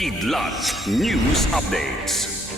Kidlat News Updates.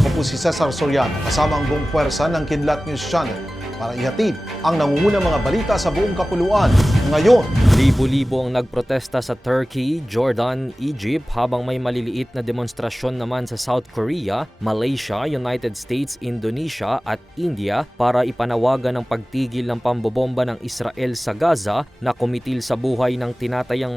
Ako po si Cesar Soriano kasama ang buong puwersa ng Kidlat News Channel para ihatid ang nangungunang mga balita sa buong kapuluan ngayon. Libo-libo ang nagprotesta sa Turkey, Jordan, Egypt habang may maliliit na demonstrasyon naman sa South Korea, Malaysia, United States, Indonesia at India para ipanawagan ang pagtigil ng pambobomba ng Israel sa Gaza na kumitil sa buhay ng tinatayang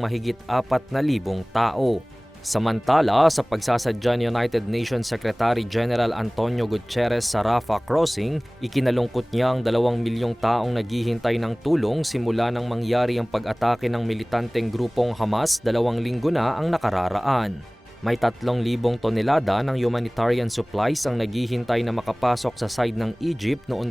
mahigit 4,000 tao. Samantala, sa pagsasadya ni United Nations Secretary General Antonio Gutierrez sa Rafah Crossing, ikinalungkot niya ang dalawang milyong taong naghihintay ng tulong simula nang mangyari ang pag-atake ng militanteng grupong Hamas dalawang linggo na ang nakararaan. May tatlong libong tonelada ng humanitarian supplies ang naghihintay na makapasok sa side ng Egypt noon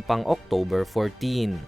pang October 14.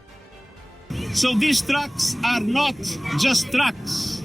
So these trucks are not just trucks.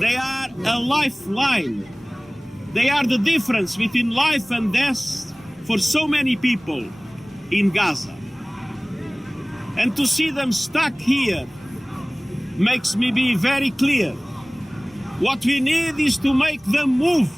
They are a lifeline. They are the difference between life and death for so many people in Gaza. And to see them stuck here makes me be very clear. What we need is to make them move.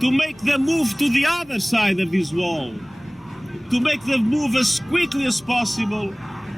To make them move to the other side of this wall. To make them move as quickly as possible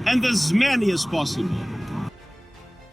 and as many as possible.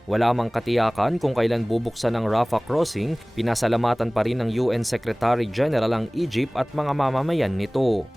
Wala mang katiyakan kung kailan bubuksan ng Rafah Crossing, pinasalamatan pa rin ng UN Secretary General ang Egypt at mga mamamayan nito.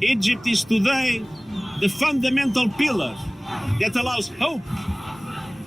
Egypt is today the fundamental pillar that allows hope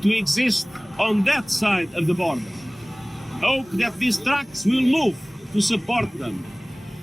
to exist on that side of the border. Hope that these trucks will move to support them.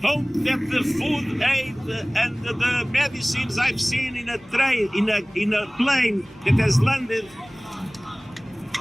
Hope that the food aid and the, medicines I've seen in a train, in a, in a plane that has landed,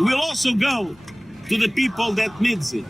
will also go to the people that needs it.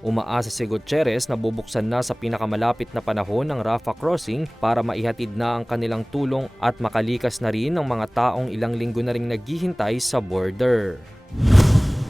Umaasa si Gutierrez na bubuksan na sa pinakamalapit na panahon ng Rafah Crossing para maihatid na ang kanilang tulong at makalikas na rin ng mga taong ilang linggo na ring naghihintay sa border.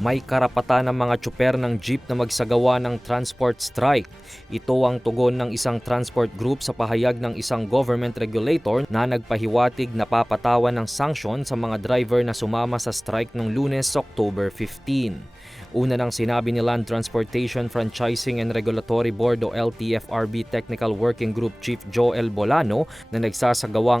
May karapatan ng mga tsuper ng jeep na magsagawa ng transport strike. Ito ang tugon ng isang transport group sa pahayag ng isang government regulator na nagpahiwatig na papatawan ng sanksyon sa mga driver na sumama sa strike noong lunes, October 15. Una nang sinabi ni Land Transportation Franchising and Regulatory Board o LTFRB Technical Working Group Chief Joel Bolano na nagsasagawa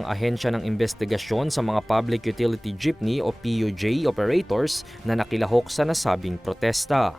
ang ahensya ng investigasyon sa mga public utility jeepney o PUJ operators na nakilahok sa nasabing protesta.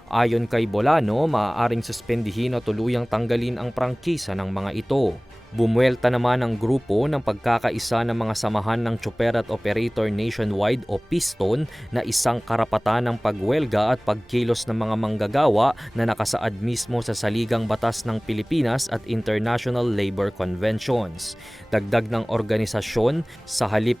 Ayon kay Bolano, maaaring suspendihin o tuluyang tanggalin ang prangkisa ng mga ito. Bumuelta naman ang grupo ng pagkakaisa ng mga samahan ng Chopper at Operator Nationwide o PISTON na isang karapatan ng pagwelga at pagkilos ng mga manggagawa na nakasaad mismo sa Saligang Batas ng Pilipinas at International Labor Conventions. Dagdag ng organisasyon, sa halip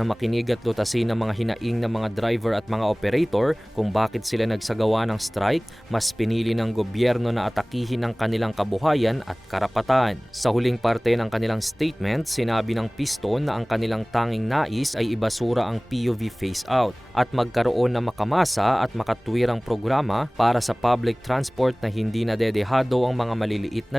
na makinig at lutasin ng mga hinaing ng mga driver at mga operator kung bakit sila nagsagawa ng strike, mas pinili ng gobyerno na atakihin ang kanilang kabuhayan at karapatan. Sa huling parte ng kanilang statement, sinabi ng Piston na ang kanilang tanging nais ay ibasura ang PUV phase-out at magkaroon ng makamasa at makatwirang programa para sa public transport na hindi nadedehado ang mga maliliit na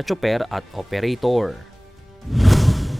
tsoper at operator.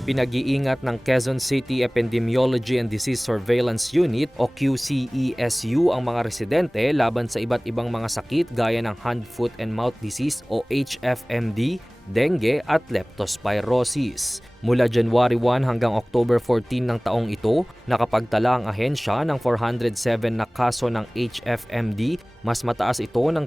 Pinag-iingat ng Quezon City Epidemiology and Disease Surveillance Unit o QCESU ang mga residente laban sa iba't ibang mga sakit gaya ng hand, foot and mouth disease o HFMD, dengue at leptospirosis. Mula January 1 hanggang October 14 ng taong ito, nakapagtala ang ahensya ng 407 na kaso ng HFMD, mas mataas ito ng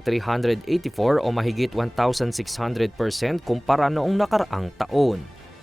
384 o mahigit 1,600% kumpara noong nakaraang taon.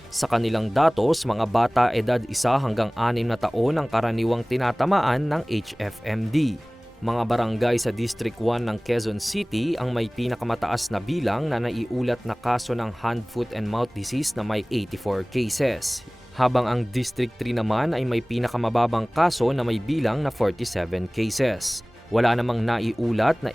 Sa kanilang datos, mga bata edad 1 hanggang 6 na taon ang karaniwang tinatamaan ng HFMD. Mga barangay sa District 1 ng Quezon City ang may pinakamataas na bilang na naiulat na kaso ng hand, foot and mouth disease na may 84 cases. Habang ang District 3 naman ay may pinakamababang kaso na may bilang na 47 cases. Wala namang naiulat na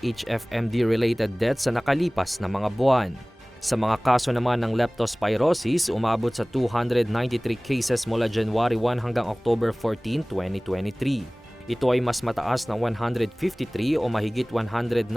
HFMD-related deaths sa nakalipas na mga buwan. Sa mga kaso naman ng leptospirosis, umabot sa 293 cases mula January 1 hanggang October 14, 2023. Ito ay mas mataas na 153 o mahigit 109%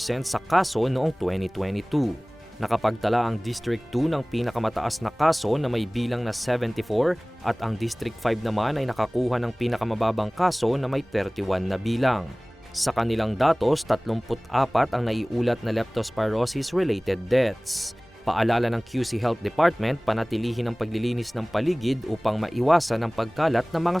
sa kaso noong 2022. Nakapagtala ang District 2 ng pinakamataas na kaso na may bilang na 74 at ang District 5 naman ay nakakuha ng pinakamababang kaso na may 31 na bilang. Sa kanilang datos, 34 ang naiulat na leptospirosis-related deaths. Paalala ng QC Health Department, panatilihin ang paglilinis ng paligid upang maiwasan ang pagkalat ng mga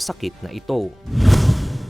sakit na ito.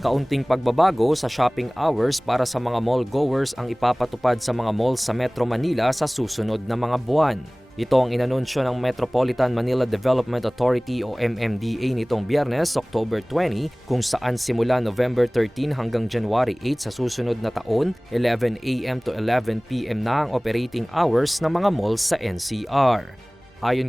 Kaunting pagbabago sa shopping hours para sa mga mall goers ang ipapatupad sa mga malls sa Metro Manila sa susunod na mga buwan. Ito ang inanunsyo ng Metropolitan Manila Development Authority o MMDA nitong Biyernes, October 20, kung saan simula November 13 hanggang January 8 sa susunod na taon, 11 a.m. to 11 p.m. na ang operating hours ng mga malls sa NCR. Ayon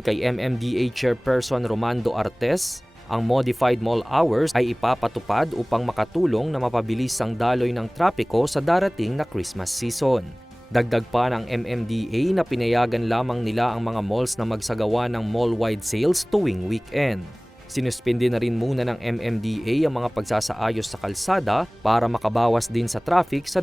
kay MMDA Chairperson Romando Artes, ang modified mall hours ay ipapatupad upang makatulong na mapabilis ang daloy ng trapiko sa darating na Christmas season. Dagdag pa ng MMDA na pinayagan lamang nila ang mga malls na magsagawa ng mall-wide sales tuwing weekend. Sinuspindi na rin muna ng MMDA ang mga pagsasaayos sa kalsada para makabawas din sa traffic sa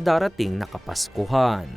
darating na Kapaskuhan.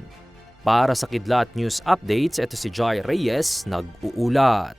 Para sa Kidlat News Updates, ito si Jai Reyes, nag-uulat.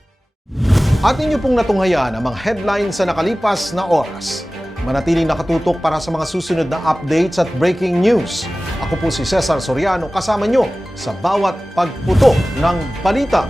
At inyo pong natunghayaan ang mga headlines sa nakalipas na oras. Manatiling nakatutok para sa mga susunod na updates at breaking news. Ako po si Cesar Soriano kasama nyo sa bawat pagputok ng balita.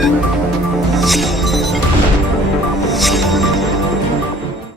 Thank you.